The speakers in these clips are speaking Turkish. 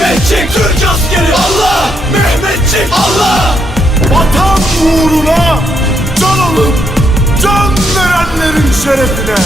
Mehmetçik Türk askeri. Allah! Mehmetçik. Allah! Vatan uğruna can alıp can verenlerin şerefine.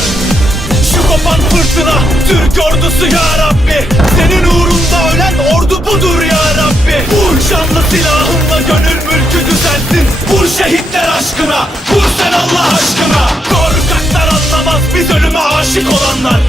Şu kopan fırtına Türk ordusu ya Rabbi. Senin uğrunda ölen ordu budur ya Rabbi. Vur şanlı silahınla gönül mülkü düzelsin. Vur şehitler aşkına. Vur sen Allah aşkına. Korkaklar anlamaz biz ölüme aşık olanlar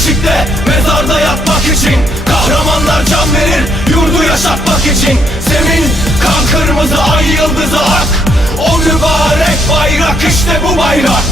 beşikte Mezarda yatmak için Kahramanlar can verir Yurdu yaşatmak için. Zemin kan kırmızı ay yıldızı ak. O mübarek bayrak işte bu bayrak.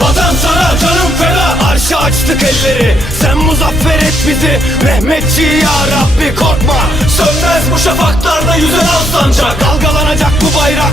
Vatan sana canım feda Arşa açtık elleri. Sen muzaffer et bizi Mehmetçi ya Rabbi korkma. Sönmez bu şafaklarda yüzen al sancak Dalgalanacak bu bayrak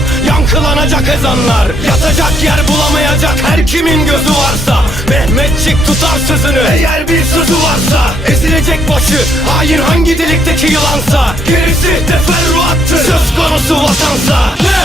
Yankılanacak ezanlar Yatacak yer bulamayacak her kimin gözü varsa. Mehmetçik tutar sözünü Eğer bir sözü varsa. Ezilecek başı Hain hangi delikteki yılansa. Gerisi teferruattır Söz konusu vatansa. Ne?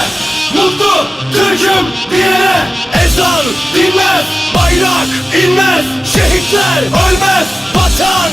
Mutlu Türk'üm diyene Ezan dinmez Bayrak inmez Şehitler ölmez Vatan